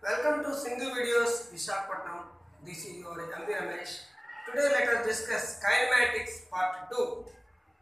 Welcome to Sindhu Videos Vishakhapatnam. This is your MB Ramesh. Today let us discuss kinematics part 2.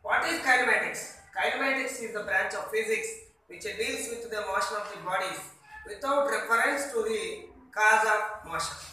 What is kinematics? Kinematics is the branch of physics which deals with the motion of the bodies without reference to the cause of motion.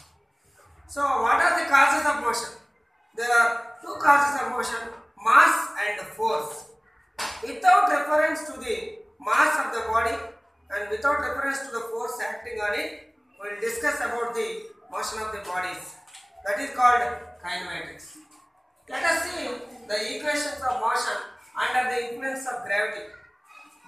The equations of motion under the influence of gravity.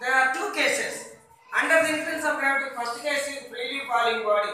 There are two cases. Under the influence of gravity, first case is freely falling body.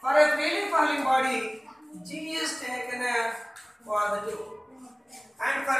For a freely falling body, G is taken as positive. And for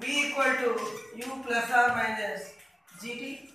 V equal to U plus or minus GT.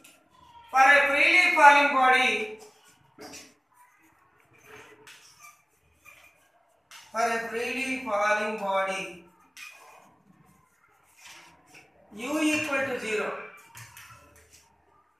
For a freely falling body, for a freely falling body, u equal to 0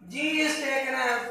g is taken as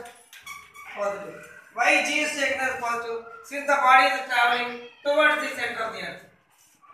positive why g is taken as positive since the body is traveling towards the center of the earth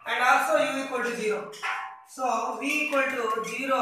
and also u equal to 0 so v equal to 0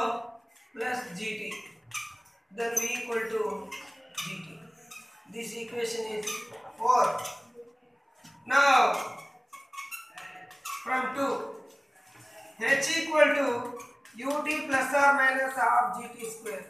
plus gt then v equal to gt this equation is 4 now from 2 h equal to ut plus or minus half gt square.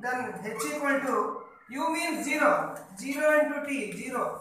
Then h equal to u means 0, 0 into t, 0.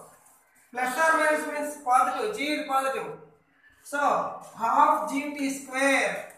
Plus or minus means positive, g is positive. So half gt square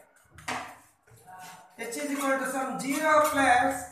h is equal to some 0 plus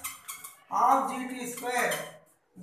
half gt square.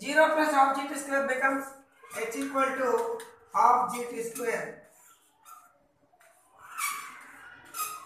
0 plus half gt square becomes h equal to half gt square.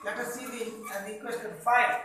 Let us see the, uh, the equation 5.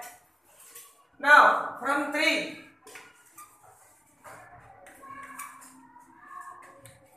Now, from 3,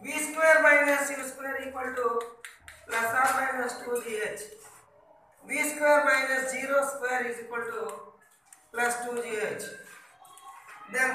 v square minus u square equal to plus or minus 2gh. v square minus 0 square is equal to plus 2gh. Then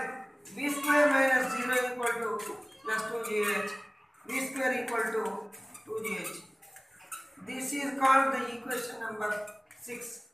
v square minus 0 equal to plus 2gh. v square equal to 2gh. This is called the equation number 6.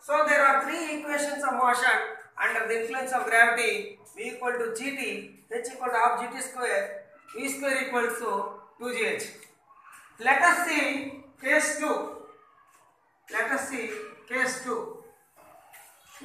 So there are three equations of motion under the influence of gravity V equal to gt, h equal to half gt square, v square equals to 2gh. Let us see case 2. Let us see case 2.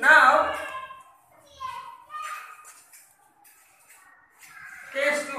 Now, case 2.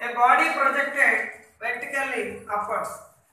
A body projected vertically upwards.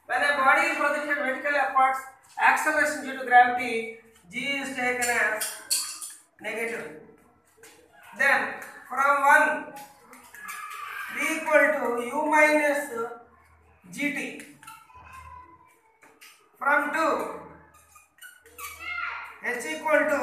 When a body is projected vertically upwards, acceleration due to gravity g is taken as negative. Then from 1 v equal to u minus gt. From 2 h equal to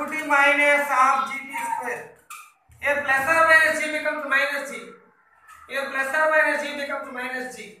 ut minus half gt square. A plus or minus g becomes minus g. Here plus or minus g becomes minus g.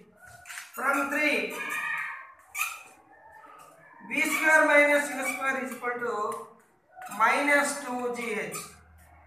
From 3, v square minus u square is equal to minus 2gh.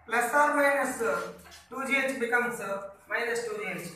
Plus or minus uh, 2gh becomes uh, minus 2gh.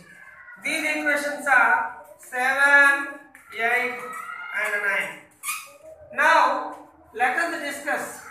These equations are 7, 8 and 9. Now let us discuss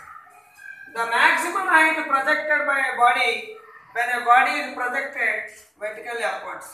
the maximum height projected by a body when a body is projected vertically upwards.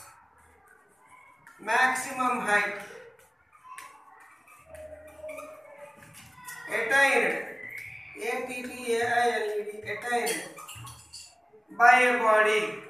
Maximum height attained A T T A I N E D attained by a body.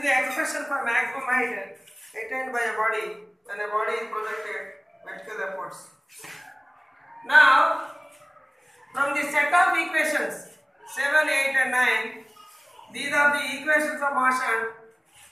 The expression for maximum height attained by a body when a body is projected vertically upwards. Now, from the set of equations 7, 8 and 9, these are the equations of motion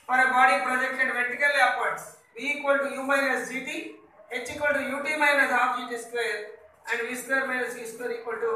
for a body projected vertically upwards. V equal to u minus gt, h equal to ut minus half gt square and v square minus u square equal to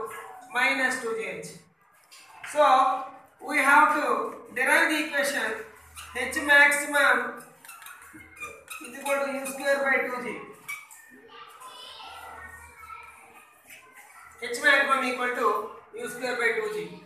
minus 2gh. So, we have to derive the equation h maximum is equal to u square by 2g. h maximum equal to u square by 2g.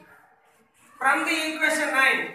From the equation 9,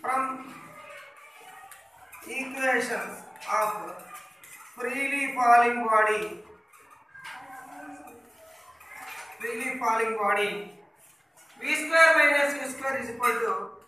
from equations of freely falling body, freely falling body, v square minus u square is equal to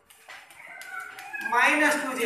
minus 2g.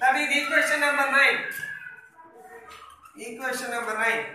That is equation number 9. Equation number 9.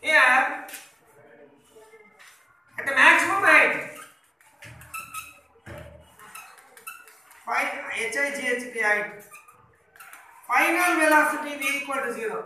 Here, at the maximum height, find HIGHT height, final velocity V equal to 0.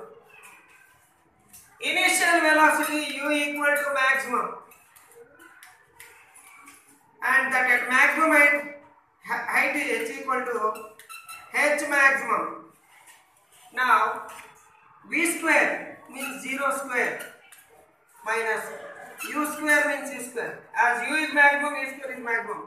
Initial velocity U equal to maximum. And that at maximum height, height is equal to H maximum. Now, V square means 0 square minus u square means u square. As u is maximum, u square is maximum.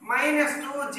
Minus 2g,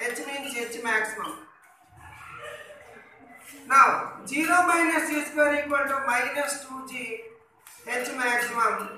h means h maximum. Now, 0 minus u square equal to minus 2g, h maximum.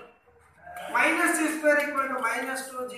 Minus u square equal to minus 2g,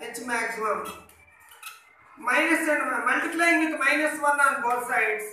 h maximum. Minus and multiplying with minus 1 on both sides,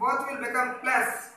both will become plus.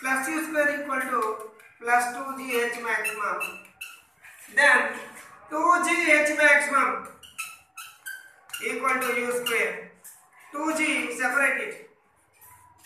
Plus u square equal to plus 2g h maximum. Then 2g h maximum equal to u square. 2g separate it.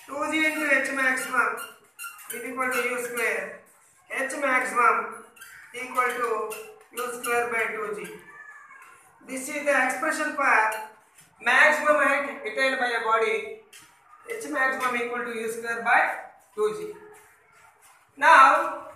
2g into h maximum is equal to u square. h maximum equal to u square by 2g. This is the expression for maximum height attained by a body. h maximum equal to u square by 2g. Now,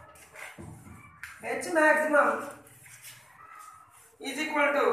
h maximum is equal to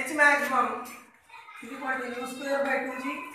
h maximum is equal to u square by 2g.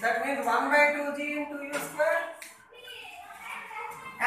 That means 1 by 2g into u square.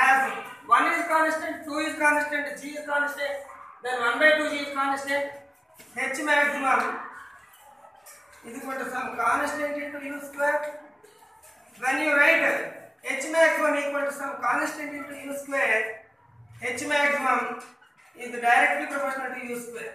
As 1 is constant, 2 is constant, g is constant, then 1 by 2g is constant. h maximum is equal to some constant into u square. When you write h maximum equal to some constant into u square, h maximum is directly proportional to u square.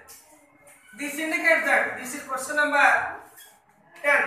This indicates that this is question number 10.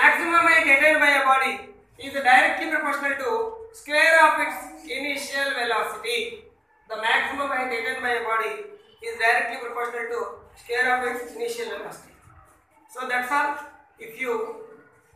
Maximum height attained by a body is directly proportional to square of its initial velocity. The maximum height attained by a body is directly proportional to square of its initial velocity. So that's all. If you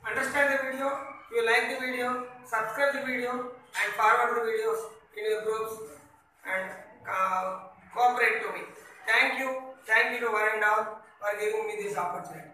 understand the video, you like the video, subscribe the video and forward the videos in your groups and uh, cooperate to me. Thank you. Thank you to one and all for giving me this opportunity.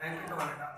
Thank you to one and all.